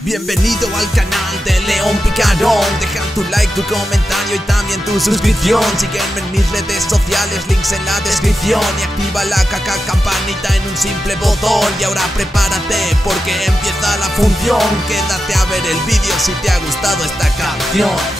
Bienvenido al canal de León Picarón. Deja tu like, tu comentario y también tu suscripción. Sígueme en mis redes sociales, links en la descripción. Y activa la caca campanita en un simple botón. Y ahora prepárate porque empieza la función. Quédate a ver el vídeo si te ha gustado esta canción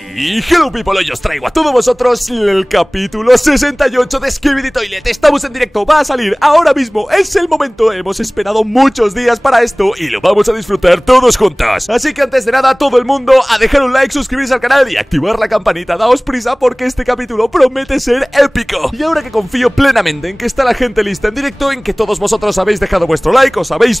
y hello people, hoy os traigo a todos vosotros el capítulo 68 de Skibidi Toilet. Estamos en directo, va a salir ahora mismo, es el momento Hemos esperado muchos días para esto y lo vamos a disfrutar todos juntos. Así que antes de nada, todo el mundo a dejar un like, suscribirse al canal y activar la campanita. Daos prisa porque este capítulo promete ser épico. Y ahora que confío plenamente en que está la gente lista en directo En que todos vosotros habéis dejado vuestro like, os habéis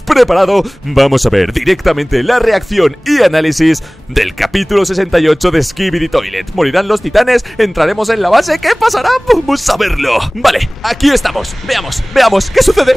preparado Vamos a ver directamente la reacción y análisis del capítulo 68 de Skibidi Toilet. Morirán los titanes, entraremos en la base. ¿Qué pasará? Vamos a verlo. Vale, aquí estamos. Veamos, veamos, ¿qué sucede?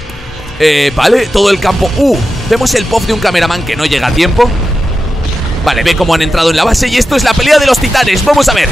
eh, vale, todo el campo. Uh, vemos el pop de un cameraman que no llega a tiempo. Vale, ve cómo han entrado en la base y esto es la pelea de los titanes. Vamos a ver.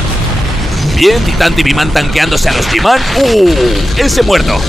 Bien, Titán Tibiman tanqueándose a los Timan. Uh, ese muerto.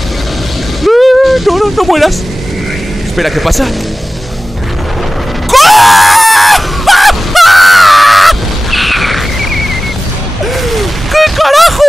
Eh, no, no, no mueras. Espera, ¿qué pasa?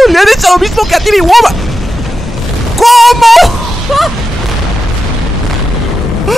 ¡Le han hecho lo mismo que a Timmy Woman! ¿Cómo?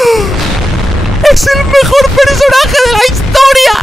¡Es el mejor personaje de la historia!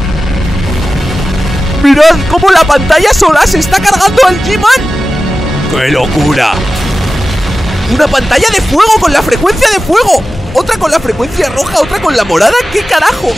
¡Mirad cómo la pantalla sola se está cargando al G-Man! ¡Qué locura! ¡Una pantalla de fuego con la frecuencia de fuego! Otra con la frecuencia roja, otra con la morada ¿Qué carajo?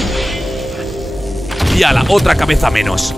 Y a la otra cabeza menos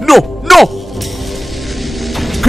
¡No! ¡No!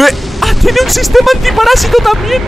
¿Qué? ¡Ah! ¡Tiene un sistema antiparásito también!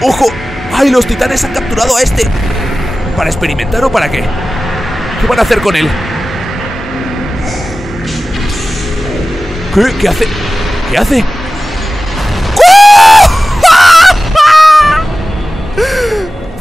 ¡Ojo! ¡Ay! Los titanes han capturado a este ¿Para experimentar o para qué? ¿Qué van a hacer con él? ¿Qué? ¿Qué hace? ¿Qué hace?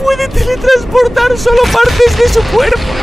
Puede teletransportar solo partes de su cuerpo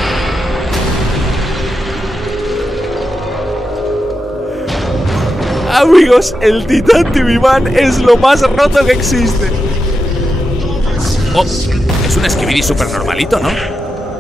Amigos, el Titán TV-Man es lo más roto que existe. Oh, es un Skibidi super normalito, ¿no?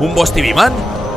Un boss TV-Man.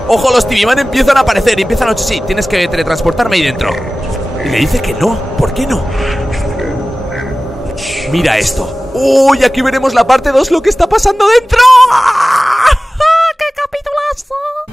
Ojo, los TV-Man empiezan a aparecer empiezan a... Sí, tienes que teletransportarme ahí dentro. Y le dice que no. ¿Por qué no? Mira esto. Uy, aquí veremos la parte 2, lo que está pasando dentro.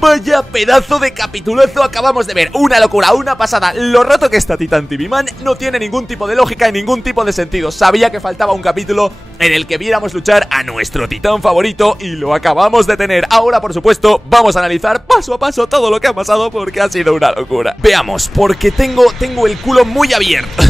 Vaya pedazo de capitulazo acabamos de ver. Una locura, una pasada. Lo roto que está Titan TV Man no tiene ningún tipo de lógica y ningún tipo de sentido. Sabía que faltaba un capítulo en el que viéramos luchar a nuestro titán favorito Y lo acabamos de tener. Ahora, por supuesto, vamos a analizar paso a paso todo lo que ha pasado Porque ha sido una locura. Veamos, porque tengo, tengo el culo muy abierto.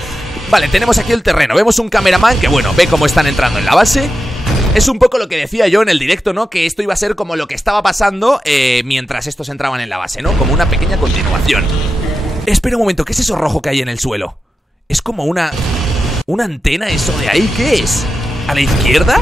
Vale, tenemos aquí el terreno. Vemos un cameraman que, bueno, ve cómo están entrando en la base es un poco lo que decía yo en el directo, ¿no? Que esto iba a ser como lo que estaba pasando eh, mientras estos entraban en la base, ¿no? Como una pequeña continuación. Espera un momento, ¿qué es eso rojo que hay en el suelo? Es como una... ¿Una antena eso de ahí? ¿Qué es? ¿A la izquierda?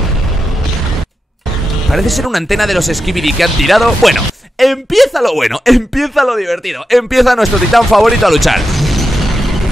Parece ser una antena de los Skibidi que han tirado Bueno, empieza lo bueno, empieza lo divertido Empieza nuestro titán favorito a luchar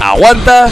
Aguanta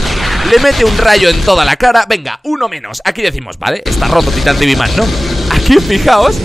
le mete un rayo en toda la cara. Venga, uno menos. Aquí decimos, vale, está roto Titan TV Man, ¿no? Aquí, fijaos.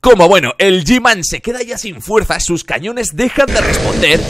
Como, bueno, el G-Man se queda ya sin fuerza Sus cañones dejan de responder.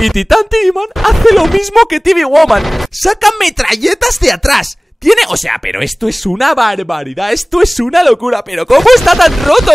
Y Titan TV Man hace lo mismo que TV Woman. Saca metralletas de atrás. Tiene, o sea, pero esto es una barbaridad Esto es una locura, pero ¿cómo está tan roto?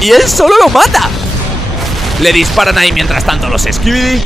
Y él solo lo mata. Le disparan ahí mientras tanto los Skibidi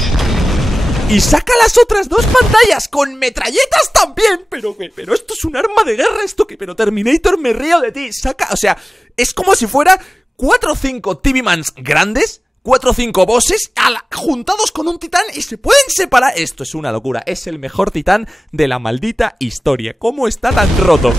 y saca las otras dos pantallas con metralletas también. Pero, pero esto es un arma de guerra, esto que, pero Terminator me río de ti. Saca, o sea, es como si fuera 4 o 5 TV-Mans grandes 4 o 5 bosses juntados con un titán y se pueden separar. Esto es una locura. Es el mejor titán de la maldita historia. ¿Cómo está tan roto?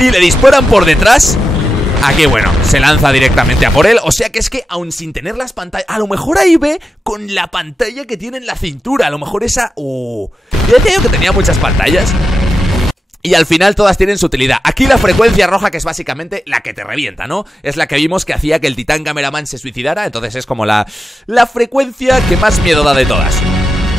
Y le disparan por detrás Aquí, bueno, se lanza directamente a por él. O sea que es que, aún sin tener las pantallas. A lo mejor ahí ve con la pantalla que tiene en la cintura. A lo mejor esa. Uh. Yo decía yo que tenía muchas pantallas. Y al final todas tienen su utilidad. Aquí la frecuencia roja, que es básicamente la que te revienta, ¿no? Es la que vimos que hacía que el titán cameraman se suicidara. Entonces es como la, la frecuencia que más miedo da de todas.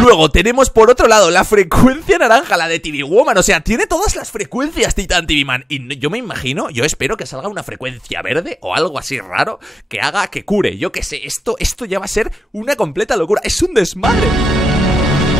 Luego tenemos por otro lado la frecuencia naranja, la de TV. O sea, tiene todas las frecuencias Titan TV Man. Y yo me imagino, yo espero que salga una frecuencia verde o algo así raro que haga que cure. Yo qué sé, esto, esto ya va a ser una completa locura. Es un desmadre.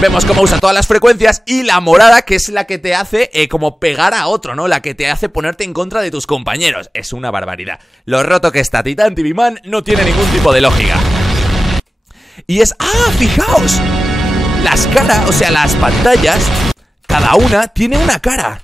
Vemos cómo usa todas las frecuencias y la morada que es la que te hace eh, como pegar a otro, ¿no? La que te hace ponerte en contra de tus compañeros. Es una barbaridad. Lo roto que está Titan TV Man no tiene ningún tipo de lógica. Y es... ¡Ah! ¡Fijaos! Las caras, o sea, las pantallas, cada una tiene una cara.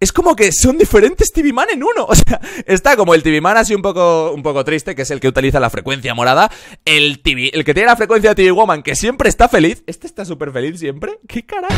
Es como que son diferentes TV Man en uno. O sea, está como el TV Man así un poco, un poco triste, que es el que utiliza la frecuencia morada. El TV, el que tiene la frecuencia de TV Woman, que siempre está feliz. Este está súper feliz siempre. ¿Qué cara?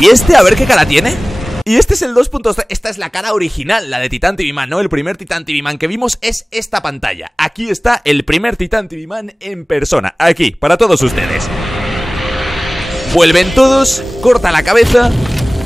Y este, a ver qué cara tiene. Y este es el 2.3, esta es la cara original, la de Titan TV Man, ¿no? El primer Titan TV Man que vimos es esta pantalla. Aquí está el primer Titan TV Man en persona, aquí, para todos ustedes. Vuelven todos, corta la cabeza,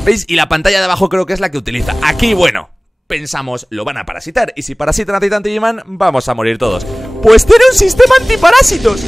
¿veis? Y la pantalla de abajo creo que es la que utiliza. Aquí, bueno, pensamos, lo van a parasitar. Y si parasitan a Titan TV Man, vamos a morir todos. Pues tiene un sistema antiparásitos.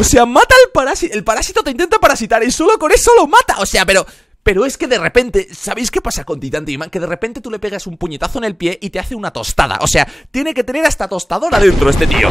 O sea, mata al parásito. El parásito te intenta parasitar y solo con eso lo mata. O sea, pero pero es que de repente, ¿sabéis qué pasa con Titan Man? Que de repente tú le pegas un puñetazo en el pie y te hace una tostada. O sea, tiene que tener hasta tostadora dentro este tío.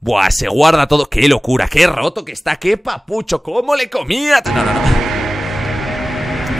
Buah, se guarda todo. ¡Qué locura! ¡Qué roto que está! ¡Qué papucho! ¿Cómo le comía? No, no, no.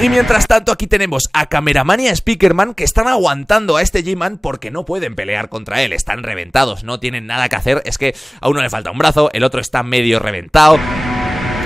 Y mientras tanto aquí tenemos a Cameraman y a Speakerman que están aguantando a este G-Man porque no pueden pelear contra él, están reventados, no tienen nada que hacer, es que a uno le falta un brazo, el otro está medio reventado,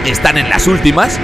están en las últimas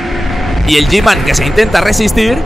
y el G-Man que se intenta resistir.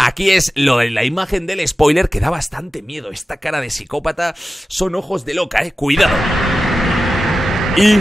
Aquí es lo de la imagen del spoiler que da bastante miedo. Esta cara de psicópata son ojos de loca, eh. Cuidado. Y.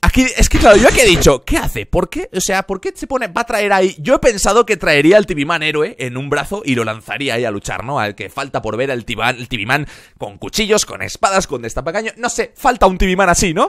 Aquí, es que claro, yo aquí he dicho, ¿qué hace? ¿Por qué? O sea, ¿por qué se pone, va a traer ahí? Yo he pensado que traería al TV-Man héroe en un brazo y lo lanzaría ahí a luchar, ¿no? Al que falta por ver al TV-Man con cuchillos, con espadas, con destapacaño. No sé, falta un TV-Man así, ¿no?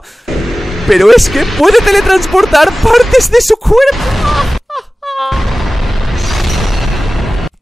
Pero es que puede teletransportar partes de su cuerpo.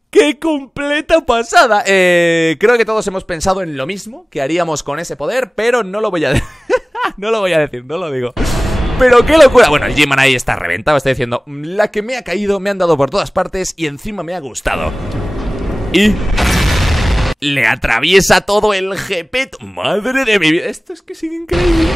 ¡Qué completa pasada! Eh, creo que todos hemos pensado en lo mismo que haríamos con ese poder, pero no lo voy a decir. no lo voy a decir, no lo digo. Pero qué locura. Bueno, el G-Man ahí está reventado, está diciendo, la que me ha caído, me han dado por todas partes y encima me ha gustado. Y le atraviesa todo el GP. Madre de mi vida. Esto es que sigue increíble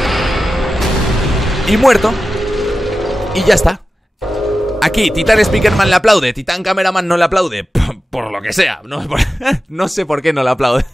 y muerto. Y ya está. Aquí, Titan Speakerman le aplaude, Titan Cameraman no le aplaude, por, lo que sea, no, no, sé por qué no le aplaude.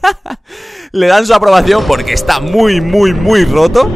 le dan su aprobación porque está muy, muy, muy roto.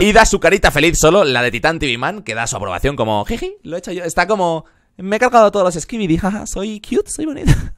Y da su carita feliz solo, la de Titan TV que da su aprobación como, jiji, lo he hecho yo. Está como, me he cargado todos los Skibidi, jaja, soy cute, soy bonita.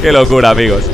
Qué locura, amigos.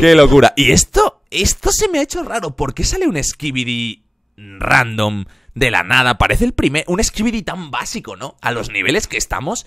Qué locura. Y esto, esto se me ha hecho raro. ¿Por qué sale un Skibidi random? De la nada. Parece el primer. Un Skibidi tan básico, ¿no? A los niveles que estamos.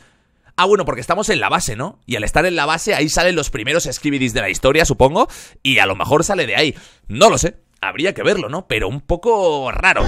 Ah, bueno, porque estamos en la base, ¿no? Y al estar en la base, ahí salen los primeros Skibidis de la historia, supongo. Y a lo mejor sale de ahí. No lo sé. Habría que verlo, ¿no? Pero un poco raro.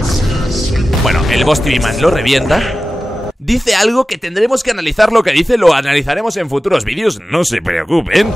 Bueno, el Boss Man lo revienta. Dice algo que tendremos que analizar lo que dice, lo analizaremos en futuros vídeos, no se preocupen.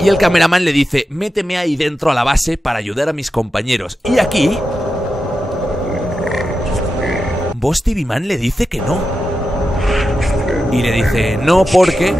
Y el cameraman le dice, méteme ahí dentro a la base para ayudar a mis compañeros. Y aquí Boss TV le dice que no. Y le dice, no porque,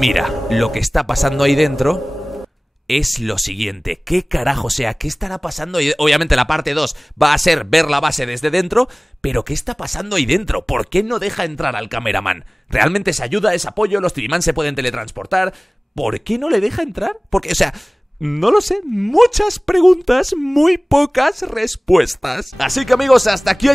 mira, lo que está pasando ahí dentro es lo siguiente. ¿Qué carajo? O sea, ¿qué estará pasando? Obviamente la parte 2 va a ser ver la base desde dentro, pero ¿qué está pasando ahí dentro? ¿Por qué no deja entrar al cameraman? ¿Realmente se ayuda, es apoyo? ¿Los TV Man se pueden teletransportar? ¿Por qué no le deja entrar? Porque, o sea, no lo sé, muchas preguntas, muy pocas respuestas. Así que amigos, hasta aquí ha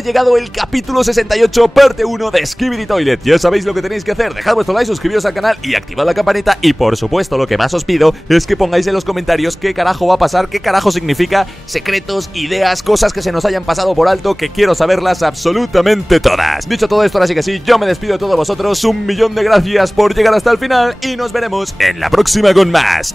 llegado el capítulo 68, parte 1 de Skibidi Toilet. Ya sabéis lo que tenéis que hacer, dejad vuestro like, suscribiros al canal y activad la campanita. Y por supuesto, lo que más os pido es que pongáis en los comentarios qué carajo va a pasar, qué carajo significa, secretos, ideas, cosas que se nos hayan pasado por alto, que quiero saberlas absolutamente todas. Dicho todo esto, ahora sí que sí, yo me despido de todos vosotros, un millón de gracias por llegar hasta el final y nos veremos en la próxima con más.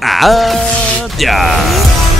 Adiós ya.